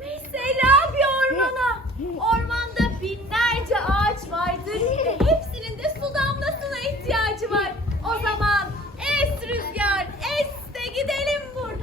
Mesela bir ormana. Ormanda binlerce ağaç vardır. Hepsinin de su damlasına ihtiyacı var. O zaman es rüzgar es de gidelim buradan.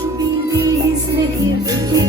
Şu bildiği izle bir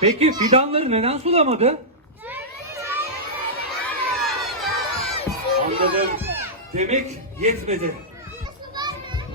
Peki fidanları neden sulamadı? Anladım. Demek yetmedi.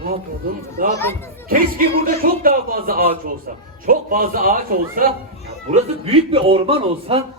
Ne yapalım? Ne yapalım? Keşke burada çok daha fazla ağaç olsa. Çok fazla ağaç olsa, burası büyük bir orman olsa,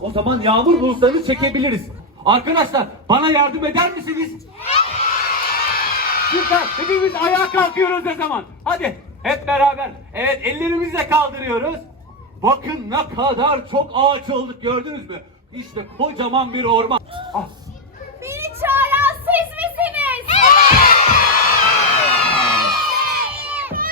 o zaman yağmur bulutlarını çekebiliriz. Arkadaşlar, bana yardım eder misiniz? Süper. Hepimiz ayağa kalkıyoruz o zaman. Hadi hep beraber. Evet ellerimizle kaldırıyoruz. Bakın ne kadar çok ağaç olduk gördünüz mü? İşte kocaman bir orman. Ah, Beni çağıran siz misiniz?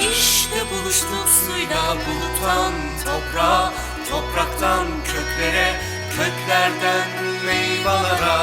İşte buluştuk suyla buluttan toprağa Topraktan köklere, köklerden meyvelere.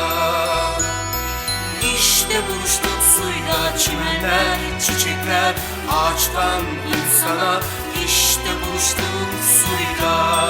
İşte buluştuk suyla çimenler, çiçekler Ağaçtan insana. İşte buluştuk suyla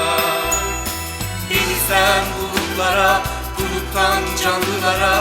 Denizden bulutlara, buluttan canlılara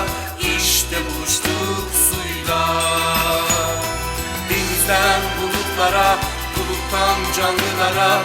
canlılara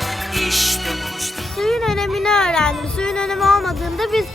işte. Suyun önemini öğrendim. Suyun önemi olmadığında biz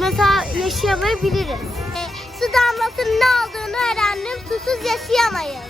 mesela yaşayamayabiliriz. E, su damlasının ne olduğunu öğrendim. Susuz yaşayamayız.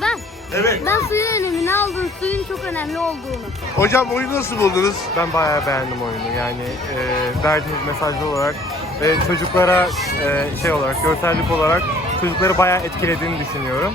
Ben? Evet. Ben suyun önemini aldım. Suyun çok önemli olduğunu. Hocam oyunu nasıl buldunuz? Ben bayağı beğendim oyunu. Yani e, verdiğiniz mesajlar olarak ve çocuklara e, şey olarak, görsellik olarak çocukları bayağı etkilediğini düşünüyorum.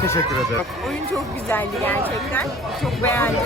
Teşekkür ederim. Oyun çok güzeldi gerçekten. Çok beğendim.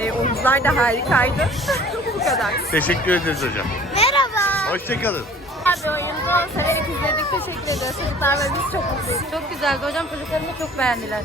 E, oyuncular da harikaydı. Bu kadar. Teşekkür ederiz hocam. Merhaba. Hoşçakalın. Bir oyundu. Severek izledik. Teşekkür ederiz. Çocuklar ve biz çok mutluyuz. Çok güzeldi hocam. Çocuklarım da çok beğendiler.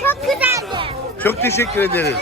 Çok güzeldi. Çok teşekkür ederiz.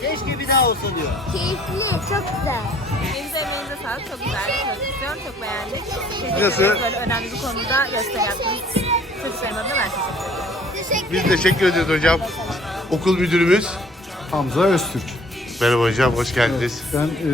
Keşke bir daha olsa diyor. Keyifli. Çok güzel. Sağlık. Çok güzel bir prodüksiyon. Çok beğendik. Nasıl? Böyle önemli bir konuda gösteri yaptınız. Çocuklarım adına ben teşekkür ederim. Biz teşekkür ederiz hocam. Okul müdürümüz. Hamza Öztürk. Merhaba hocam, hoş geldiniz. Ben eee,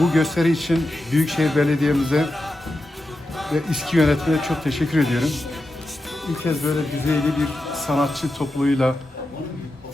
bu gösteri için Büyükşehir Belediye'mize ve İSKİ yönetmene çok teşekkür ediyorum. İlk kez böyle düzeyli bir sanatçı topluluğuyla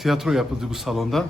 tiyatro yapıldı bu salonda.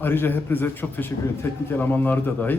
Ayrıca hepinize çok teşekkür ederim. Teknik elemanları da dahil.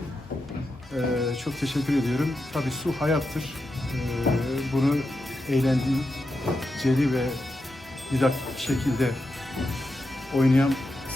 Eee, çok teşekkür ediyorum. Tabii su hayattır. Eee, bunu eğlenceli ve didaktik şekilde oynayan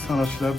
sanatçılar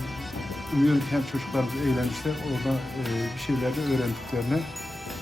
umuyorum ki hem çocuklarımız eğlenmişler, orada e, bir şeyler de öğrendiklerine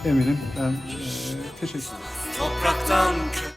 eminim. Ben e, teşekkür ederim. Topraktan